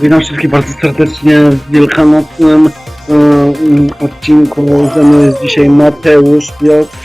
Witam wszystkich bardzo serdecznie w wielkanocnym e, mm, odcinku. Ze mną jest dzisiaj Mateusz, Piotr,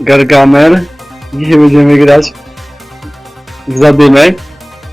Gargamer. Dzisiaj będziemy grać w zadymek.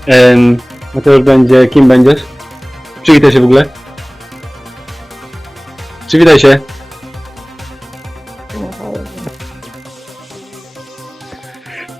Em, Mateusz będzie, kim będziesz? Przywitaj się w ogóle. Przywitaj się.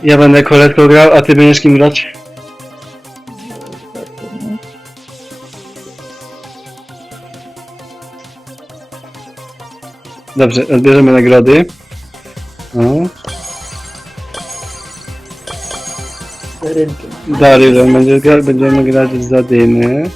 Ja będę koletką grał, a ty będziesz kim grać? Dobrze, odbierzemy nagrody. O, Daryl, będzie, gra- będziemy grać w zadymy.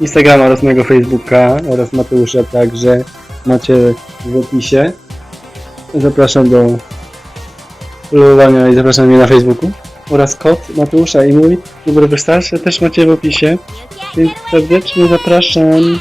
Instagrama oraz mojego Facebooka oraz Mateusza także macie w opisie. Zapraszam do followowania i zapraszam mnie na Facebooku. Oraz kod Mateusza i mój numer wystarczy też macie w opisie. Więc serdecznie zapraszam.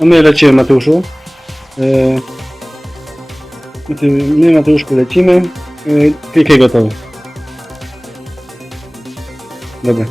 A my lecimy Mateuszu. Ty- My Mateuszku lecimy. Yy, Klikaj gotowy. Dobra.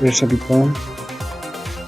Pierwsza bitwa.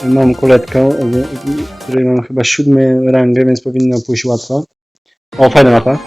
Mam koletkę, w której mam chyba siódmy rangę, więc powinno pójść łatwo. O, fajna mapa.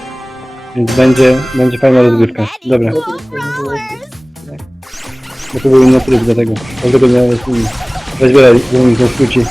Więc będzie, będzie fajna rozgrywka. Dobra, bo to był inny tryb do tego. Dlatego miałem inny. Weź bo mi to skróci.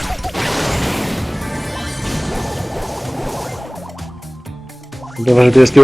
Dobra, że tu jest.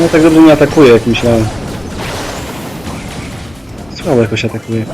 No tak dobrze nie atakuje, jak myślałem. Słabo jakoś atakuje.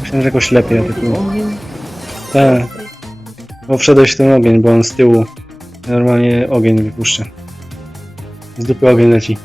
Myślałem, że jakoś lepiej atakuje. Tak. Bo wszedłeś w ten ogień, bo on z tyłu normalnie ogień wypuszcza. Z dupy ogień leci.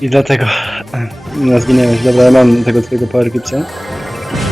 I dlatego no, zginęłeś. Dobra, ja mam tego twojego power Gipsa.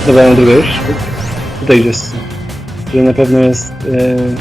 Dobra, mam drugie już. Tutaj jest. Który na pewno jest... Yy...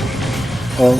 O,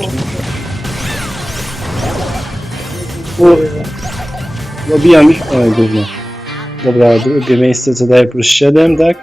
U, Obijam ich. O, gówno. Dobra, drugie miejsce co daje plus 7, tak?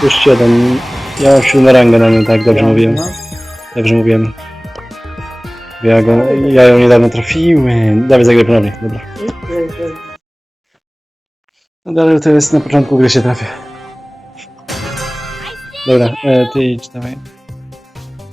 Plus 7. Ja mam siódmą rangę na nią, tak? Dobrze mówiłem. Dobrze mówiłem. Ja, go, ja ją niedawno trafiłem. Dawaj zagraj ponownie, dobra. No dalej to jest na początku gry się trafia. Dobra, e, ty idź, dawaj.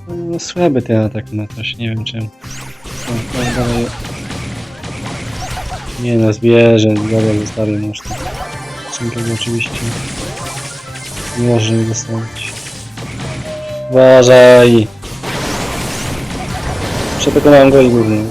No słaby ten atak na coś, nie wiem czemu. O, dawaj, dawaj. Nie no, zbierze, dobra, zostawię już to. Czymczego oczywiście nie może nie zostawić. Uważaj! Przepokonałem go i górny.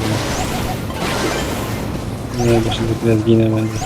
Nie, bo się zwykle zginę będę.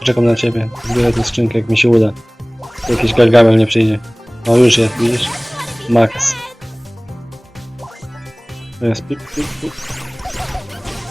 Czekam na ciebie. Zbierę tę skrzynkę, jak mi się uda. Jakiś gargamel nie przyjdzie. O, już jest, widzisz? Max. To jest pik, pik, pik.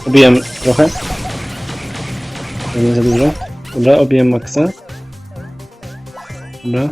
Obiłem trochę. To nie za dużo. Dobra, obiłem Maxa. Dobra.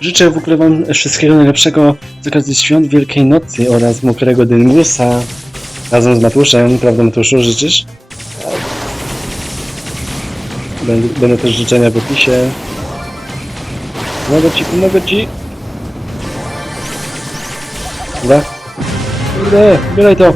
Życzę w ogóle wam wszystkiego najlepszego z okazji świąt Wielkiej Nocy oraz mokrego dyngusa razem z Matuszem. Prawda Matuszu, życzysz? Będę, będą też życzenia w opisie. Pomogę ci, pomogę ci. Dobra. Kurde, bieraj to.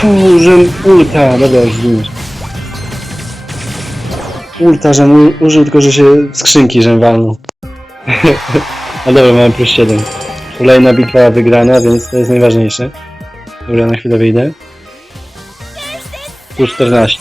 Kurze, ulta. Dobra, już zginiesz. Ulta, że użył, tylko że się skrzynki, że walnął. A dobra, mamy plus 7. Kolejna bitwa wygrana, więc to jest najważniejsze. Dobra, na chwilę wyjdę. Plus 14.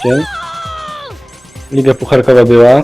Liga pucharkowa była.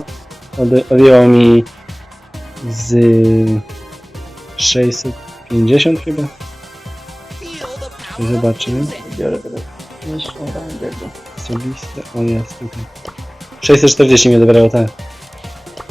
Ode- Odjęło mi z 650 chyba. Zobaczymy. Biorę teraz Osobiste. O jest tutaj. 640 mnie dobrało, tak.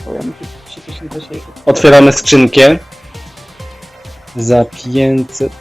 bo ja muszę 3600. Otwieramy skrzynkę. Za 500.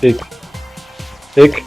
Pyk. Pyk.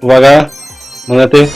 Uwaga. Monety.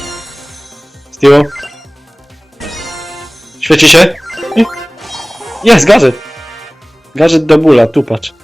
Z tyłu. Świeci się. I- Jest, gadżet. Gadżet do bóla, tupacz.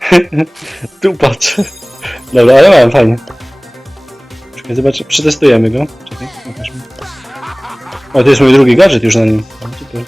tupacz. Dobra, ale mam, fajnie. Czekaj, zobaczę, przetestujemy go. Czekaj. O, to jest mój drugi gadżet już na nim. Super.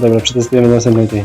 Dobra, przetestujemy na następnej tej.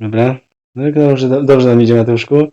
Dobra. No i dobrze, dobrze nam idzie, Matuszku.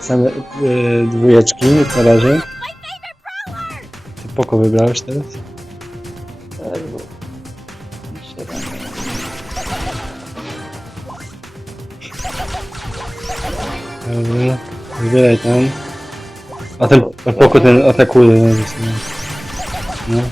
Same yy, dwójeczki na razie. Ty poko wybrałeś teraz? Tak, bo... Wybieraj tam. A ten a poko ten atakuje. No. No.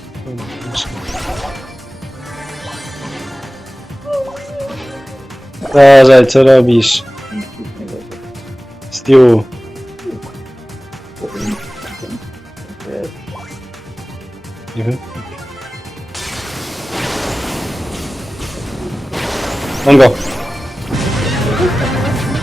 Uważaj, co robisz? Stew. Wiem. Mam go.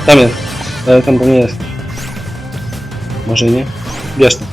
Tam jest. Ale tam to nie jest. Może nie? Bierz to.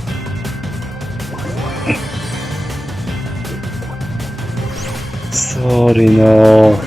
Sorry, no.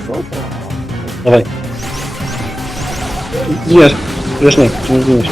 Dawaj. Giniesz. Już nie, czy nie zginiesz.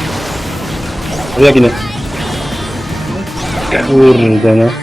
Ja ginę. Kurde, no.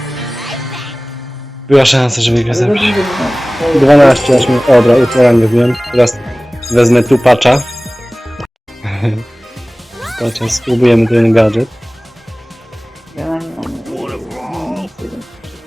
Była szansa, żeby go zabrać. 12 aż mi... Dobra, utworam go wiem. Teraz wezmę tu patcha. Patcha, spróbujemy ten gadżet. Nie.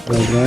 Dobra.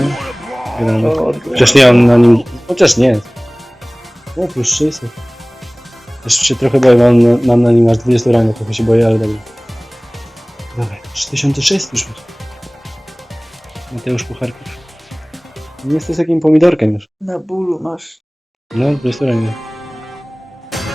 Gramy. To Chociaż nie mam na nim... Chociaż nie. O, plus 600. Jeszcze się trochę boję, mam, mam na nim aż 20 rangów, trochę się boję, ale dobra. Dobra, 3600 już. Mateusz Pucharków. Nie jesteś takim pomidorkiem już. Na bólu masz. No, 20 rangów.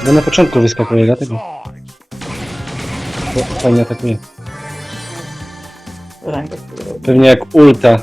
Bo na początku wyskakuje, dlatego. Bo fajnie atakuje. Robi. Pewnie jak ulta.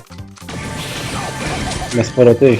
Ma sporo tych.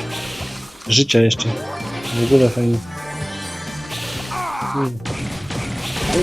Życia jeszcze. W ogóle fajnie. Hmm.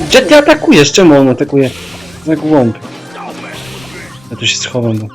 Gdzie ty atakujesz? Czemu on atakuje? Za głąb. Ja tu się schowam, bo...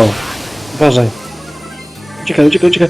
O, uważaj. Uciekaj, uciekaj, uciekaj.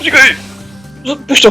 Uciekaj! Puszczą!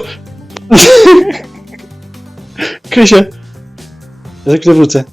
Kryj się! Ja za chwilę wrócę.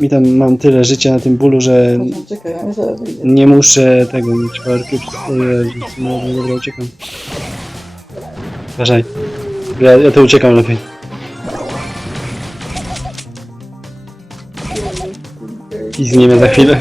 Mi tam mam tyle życia na tym bólu, że No, Czekaj, ja zaraz wyjdę. nie muszę tego mieć parki. No dobra, uciekam. Uważaj. Ja, ja to uciekam lepiej. Piznie mnie za chwilę.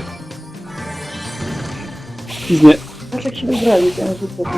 Piznie. Patrz jak się wybrali, ten rzucę.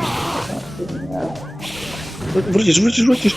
Wrócisz, wrócisz, wrócisz.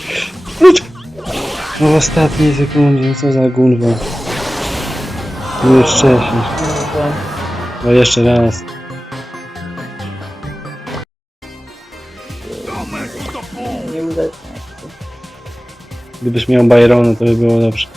Wróć! No w ostatniej sekundzie, co za gunwa. No już wcześniej. No jeszcze raz. Nie uda się. Gdybyś miał Byrona, to by było dobrze.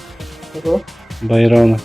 Kogo? Byrona.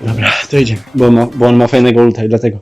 Dobra, to idziemy. Bo, ma, bo on ma fajnego ulta i dlatego.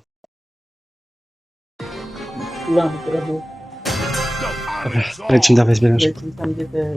Dobra, lecimy, dawaj, zbieraj szybko. Lecimy tam, gdzie te...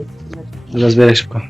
Dobra, zbieraj szybko.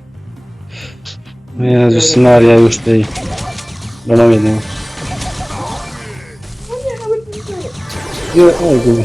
Jezus Maria, już tej... Bo mam jedną. Nie, o, gówno.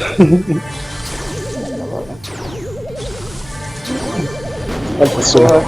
O, potrzeba.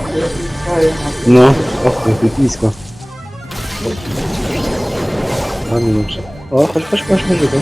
No, o, jak blisko. Bardzo dobrze. O, chodź, chodź, chodź, chodź, go.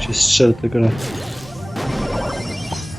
Się strzel tylko na...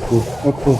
Ku, o ku.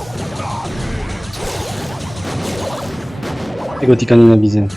Tego tika nienawidzę.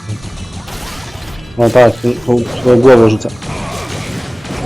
O, tu swoją głową rzuca.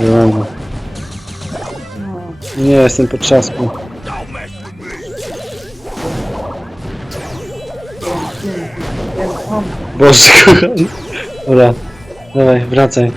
Go. Nie, jestem po trzasku. Boże, kochany. Dobra, dawaj, wracaj.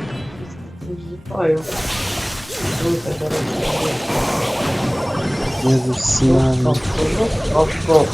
Jezus Maria.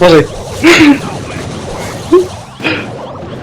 Boże!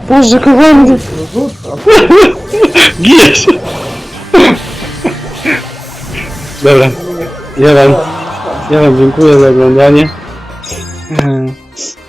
Boże, kochany! Gijesz! Dobra, ja wam, ja wam dziękuję za oglądanie.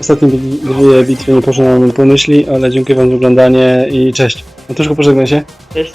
Ostatnie bi- dwie bitwy nie poszły nam po myśli, ale dziękuję wam za oglądanie i cześć. Matuszku, pożegnaj się. Cześć.